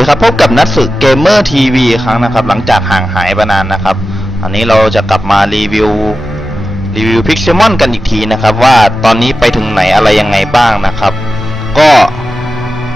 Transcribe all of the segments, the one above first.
ดีครับพบกับนัทสึเกมเมอร์ทีวีครั้งนะครับ หลังจากห่างหายไปนานนะครับ อันนี้เราจะกลับมารีวิวรีวิวพิกซมอนกันอีกทีนะครับ ว่าตอนนี้ไปถึงไหนอะไรยังไงบ้างนะครับ ก็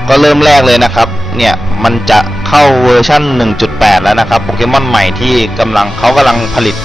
ก็เริ่มแรกเลยนะครับ เนี่ยมันจะเข้าเวอร์ชัน1.8 แล้วนะครับโปเกมอนใหม่ที่กำลังเขากำลังผลิต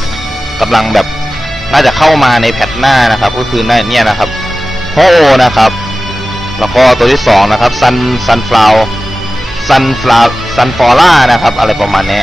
กำลังแบบน่าจะเข้ามาในแพทหน้านะครับ ก็คือเนี่ยนะครับโฮโอนะครับ แล้วก็ตัวที่สองนะครับซันซันฟลาว ซันฟลาซันฟอร่านะครับ อะไรประมาณนี้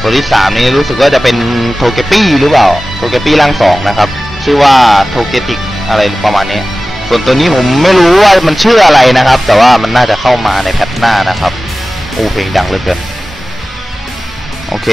ตัวที่สามนี้รู้สึกว่าจะเป็นโทเกปี้หรือเปล่าโทเกปี้ร่างสองนะครับ ชื่อว่าโทเกติกอะไรประมาณนี้ ส่วนตัวนี้ผมไม่รู้ว่ามันชื่ออะไรนะครับ แต่ว่ามันน่าจะเข้ามาในแพทหน้านะครับโอ้เพลงดังเลือเกินโอเค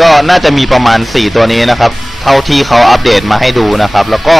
ก็น่าจะมีประมาณ 4 ตัวนี้นะครับ เท่าที่เขาอัปเดตมาให้ดูนะครับ แล้วก็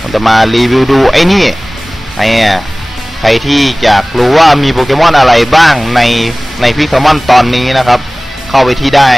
ผมจะมารีวิวดูไอ้นี่ไอ้ ใครที่อยากรู้ว่ามีโปเกมอนอะไรบ้างในในพิกซมอนตอนนี้นะครับ เข้าไปที่ได้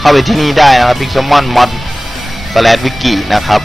เข้าไปที่นี่ได้นะครับพิกซมอนมอดสแลดวิกินะครับ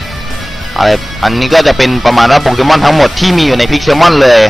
อะไรอันนี้ก็จะเป็นประมาณว่าโปเกมอนทั้งหมดที่มีอยู่ในพิกซมอนเลย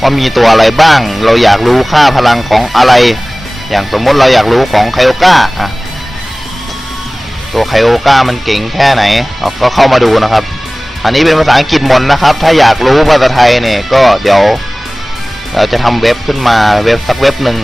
ว่ามีตัวอะไรบ้าง เราอยากรู้ค่าพลังของอะไร อย่างสมมติเราอยากรู้ของไคโอก้าอะตัวไคโอก้ามันเก่งแค่ไหนเราก็เข้ามาดูนะครับ อันนี้เป็นภาษาอังกฤษหมดนะครับ ถ้าอยากรู้ภาษาไทยเนี่ยก็เดี๋ยว เราจะทำเว็บขึ้นมาเว็บสักเว็บหนึ่ง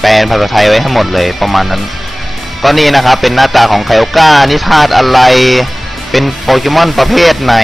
แปลภาษาไทยไว้ให้หมดเลยประมาณนั้น ก็นี่นะครับเป็นหน้าตาของไคโอก้านิธาตอะไร เป็นโปเกมอนประเภทไหน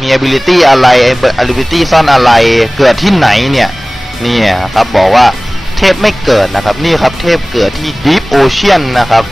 มี ability อะไร ability ซ่อนอะไร เกิดที่ไหนเนี่ยนี่ครับบอกว่าเทพไม่เกิดนะครับ นี่ครับเทพเกิดที่ Deep Ocean นะครับ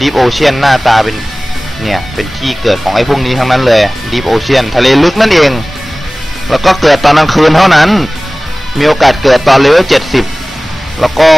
Deep Ocean หน้าตาเป็น เนี่ยเป็นที่เกิดของไอ้พวกนี้ทั้งนั้นเลย Deep Ocean ทะเลลึกนั่นเอง แล้วก็เกิดตอนกลางคืนเท่านั้น มีโอกาสเกิดตอนเลเวล70 แล้วก็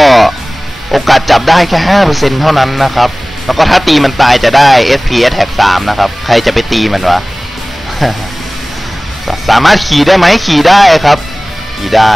โอกาสจับได้แค่ 5%เท่านั้นนะครับ แล้วก็ถ้าตีมันตายจะได้ SP Attack 3นะครับ ใครจะไปตีมันวะ สามารถขี่ได้ไหมขี่ได้ครับ ขี่ได้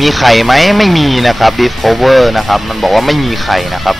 มีไข่ไหมไม่มีนะครับ Discover นะครับ มันบอกว่าไม่มีไข่นะครับ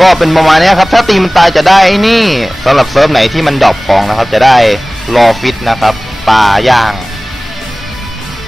ก็เป็นประมาณนี้ครับ ถ้าตีมันตายจะได้อ้นี่สำหรับเซิร์ฟไหนที่มันดรอปของนะครับ จะได้รอฟิตนะครับปลาย่าง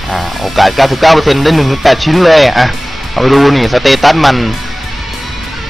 อ่าโอกาส 99%ได้1-8 ชิ้นเลยอะเอาไปดูนี่สเตตัสมัน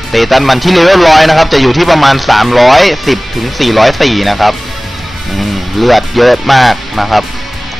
สเตตัสมันที่เลเวลร้อยนะครับ จะอยู่ที่ประมาณ 310ถึง404 นะครับอืมเลือดเยอะมากนะครับ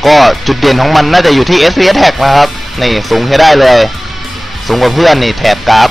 ก็จุดเด่นของมันน่าจะอยู่ที่ SP Attack นะครับ นี่สูงใช้ได้เลย สูงกว่าเพื่อนนี่แถบกราฟ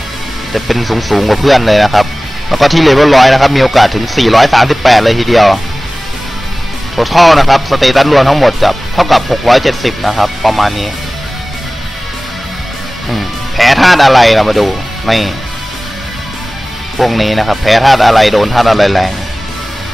จะเป็นสูงสูงกว่าเพื่อนเลยนะครับ แล้วก็ที่เลเวลร้อยนะครับ มีโอกาสถึง 438 เลยทีเดียว total นะครับ สเตตัสรวมทั้งหมดจะเท่ากับ 670 นะครับ ประมาณนี้แพ้ธาตุอะไรเรามาดูไม่พวกนี้นะครับ แพ้ธาตุอะไรโดนธาตุอะไรแรง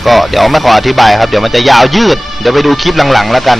ก็เดี๋ยวไม่ขออธิบายครับ เดี๋ยวมันจะยาวยืด เดี๋ยวไปดูคลิปหลังๆ แล้วกัน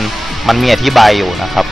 มันมีอธิบายอยู่นะครับ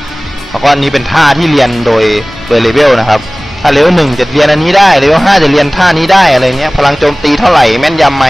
แล้วก็อันนี้เป็นท่าที่เรียนโดยโดยเลเวลนะครับ ถ้าเลเวลหนึ่งจะเรียนอันนี้ได้เลเวลห้าจะเรียนท่านี้ได้อะไรเงี้ยพลังโจมตีเท่าไหร่แม่นยำไหม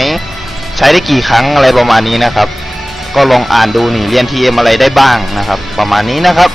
ใช้ได้กี่ครั้งอะไรประมาณนี้นะครับ ก็ลองอ่านดูนี่เรียน TM อะไรได้บ้างนะครับ ประมาณนี้นะครับ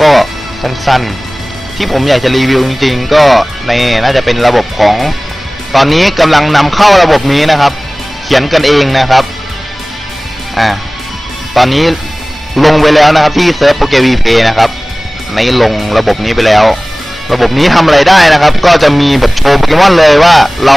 ก็สั้นๆ ที่ผมอยากจะรีวิวจริง ๆ ก็ในน่าจะเป็นระบบของ ตอนนี้กำลังนำเข้าระบบนี้นะครับ เขียนกันเองนะครับอ่าตอนนี้ลงไปแล้วนะครับที่เซิร์ฟโปเกวีเพนะครับในลงระบบนี้ไปแล้ว ระบบนี้ทำอะไรได้นะครับ ก็จะมีแบบโชว์โปเกมอนเลยว่าเรา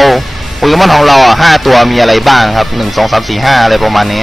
โปเกมอนของเราอะห้าตัวมีอะไรบ้างครับหนึ่งสองสามสี่ห้าอะไรประมาณนี้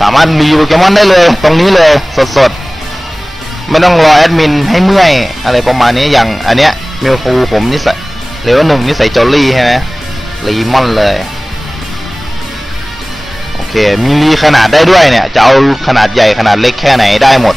สามารถรีโปเกมอนได้เลย ตรงนี้เลยสดๆ ไม่ต้องรอแอดมินให้เมื่อยอะไรประมาณนี้อย่างอันเนี้ยมิวคูผมนิสัยเลเวลหนึ่งนิสัยจอลลี่ใช่ไหมรีมอนเลยโอเคมีรีขนาดได้ด้วยเนี่ยจะเอาขนาดใหญ่ขนาดเล็กแค่ไหนได้หมด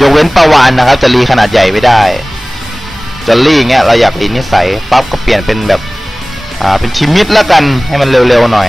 ยกเว้นปะวานนะครับ จะรีขนาดใหญ่ไม่ได้ จอลลี่เงี้ยเราอยากรีนิสัยปั๊บก็เปลี่ยนเป็นแบบอ่าเป็นชิมิดแล้วกันให้มันเร็วๆหน่อย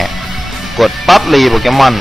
กดปั๊บรีโปเกมอน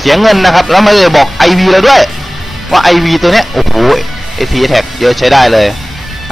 เสียเงินนะครับ แล้วมันเลยบอก IV แล้วด้วย ว่า IV ตัวเนี้ยโอ้โห AC Attack เยอะใช้ได้เลย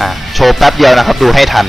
อ่าโชว์แป๊บเดียวนะครับ ดูให้ทัน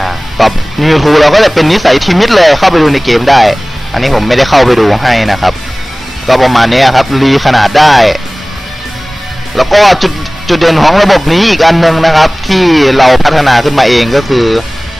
อ่าตอบนิวทูเราก็จะเป็นนิสัยทิมิดเลยเข้าไปดูในเกมได้ อันนี้ผมไม่ได้เข้าไปดูให้นะครับ ก็ประมาณนี้ครับรีขนาดได้ แล้วก็จุด จุดเด่นของระบบนี้อีกอันหนึงนะครับ ที่เราพัฒนาขึ้นมาเองก็คือ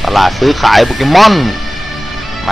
ตลาดซื้อขายโปเกมอนแหม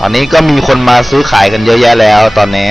ตอนนี้ก็มีคนมาซื้อขายกันเยอะแยะแล้ว ตอนนี้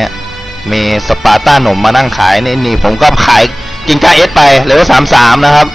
มีสปาร์ต้าหนุ่มมานั่งขายนี่นี่ผมก็ขายกินก้าเอสไปเลเวลสามสามนะครับ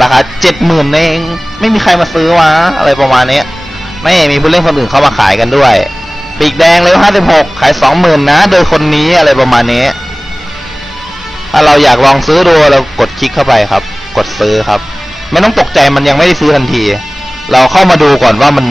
ราคาเจ็ดหมื่นเองไม่มีใครมาซื้อวะอะไรประมาณนี้ไม่มีผู้เล่นคนอื่นเข้ามาขายกันด้วย ปีกแดงเลยห้าสิบหกขายสองหมื่นนะ โดยคนนี้อะไรประมาณนี้ ถ้าเราอยากลองซื้อดูเรากดคลิกเข้าไปครับ กดซื้อครับ ไม่ต้องตกใจมันยังไม่ได้ซื้อทันที เราเข้ามาดูก่อนว่ามัน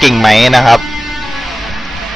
เก่งไหมนะครับ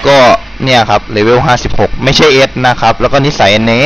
ก็เนี่ยครับเลเวล56 ไม่ใช่ S นะครับ แล้วก็นิสัยเน้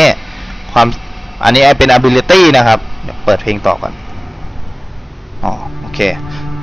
ความอันนี้เป็น ability นะครับเดี๋ยวเปิดเพลงต่อก่อนอ๋อโอเค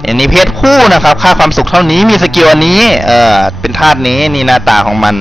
อันนี้เพศคู่นะครับ ค่าความสุขเท่านี้มีสกิลอันนี้ เอ่อเป็นธาตุนี้นี่หน้าตาของมัน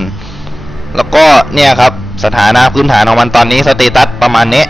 แล้วก็เนี่ยครับ สถานะพื้นฐานของมันตอนนี้สเตตัสประมาณนี้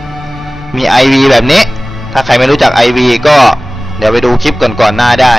มี IV แบบนี้ ถ้าใครไม่รู้จัก IV ก็เดี๋ยวไปดูคลิปก่อนๆหน้าได้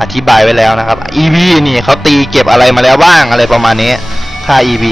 อธิบายไว้แล้วนะครับ EV นี่เขาตีเก็บอะไรมาแล้วบ้างอะไรประมาณนี้ ค่า EV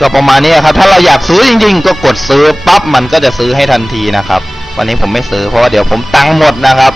ก็ประมาณนี้ครับ ถ้าเราอยากซื้อจริงๆ ก็กดซื้อปั๊บมันก็จะซื้อให้ทันทีนะครับ วันนี้ผมไม่ซื้อเพราะว่าเดี๋ยวผมตังค์หมดนะครับ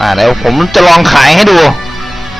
อ่าเดี๋ยวผมจะลองขายให้ดู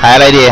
ขายอะไรดี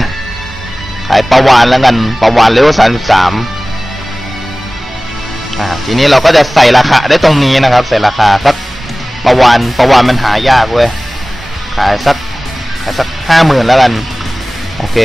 ขายประวานแล้วกันประวานเลเวลสามสิบสามอ่าทีนี้เราก็จะใส่ราคาได้ตรงนี้นะครับ ใส่ราคาสักประวานประวานมันหายากเว้ยขายสักขายสักห้าหมื่นแล้วกันโอเค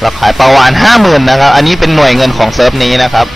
เราขายประวานห้าหมื่นนะครับ อันนี้เป็นหน่วยเงินของเซิร์ฟนี้นะครับ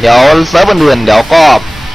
เดี๋ยวเซิร์ฟอื่นๆเดี๋ยวก็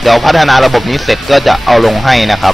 เดี๋ยวพัฒนาระบบนี้เสร็จก็จะเอาลงให้นะครับ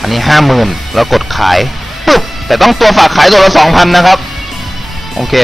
อันนี้ห้าหมื่นแล้วกดขายปุ๊บแต่ต้องตัวฝากขายตัวละสองพันนะครับ โอเค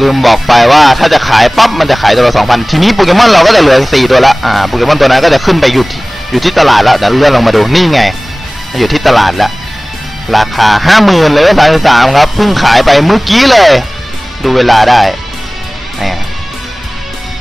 ลืมบอกไปว่าถ้าจะขายปั๊บมันจะขายตัวละสองพันทีนี้โปเกมอนเราก็จะเหลือสี่ตัวละอ่าโปเกมอนตัวนั้นก็จะขึ้นไปอยู่ที่อยู่ที่ตลาดแล้วเดี๋ยวเลื่อนลงมาดูนี่ไงอยู่ที่ตลาดแล้วราคาห้าหมื่นเลยสามสิบสามครับเพิ่งขายไปเมื่อกี้เลย ดูเวลาได้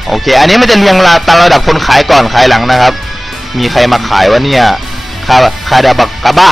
โอเค อันนี้มันจะเรียงราตามระดับคนขายก่อนขายหลังนะครับ มีใครมาขายวะเนี่ยคาคาดาบักกาบ้า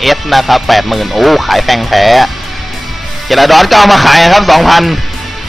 เอสนะครับแปดหมื่นโอ้ขายแพงแท้เจลาดอนก็เอามาขายนะครับสองพัน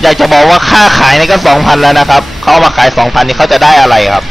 อยากจะบอกว่าค่าขายนี่ก็สองพันแล้วนะครับ เขาเอามาขายสองพันนี่เขาจะได้อะไรครับ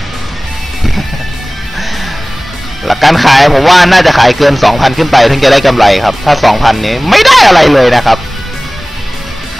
หลักการขายผมว่าน่าจะขายเกินสองพันขึ้นไปถึงจะได้กำไรครับ ถ้าสองพันนี้ไม่ได้อะไรเลยนะครับ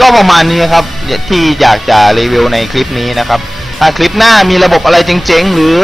ก็ประมาณนี้ครับ ที่อยากจะรีวิวในคลิปนี้นะครับ ถ้าคลิปหน้ามีระบบอะไรเจ๋งๆ หรือ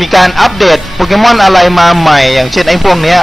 มีการอัปเดตโปเกมอนอะไรมาใหม่ อย่างเช่นไอ้พวกเนี้ย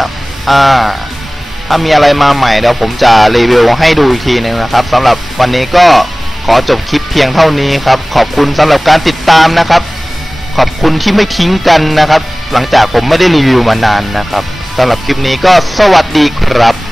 อ่า ถ้ามีอะไรมาใหม่เดี๋ยวผมจะรีวิวให้ดูอีกทีหนึงนะครับสำหรับวันนี้ก็ ขอจบคลิปเพียงเท่านี้ครับ ขอบคุณสำหรับการติดตามนะครับ ขอบคุณที่ไม่ทิ้งกันนะครับ หลังจากผมไม่ได้รีวิวมานานนะครับสำหรับคลิปนี้ก็สวัสดีครับ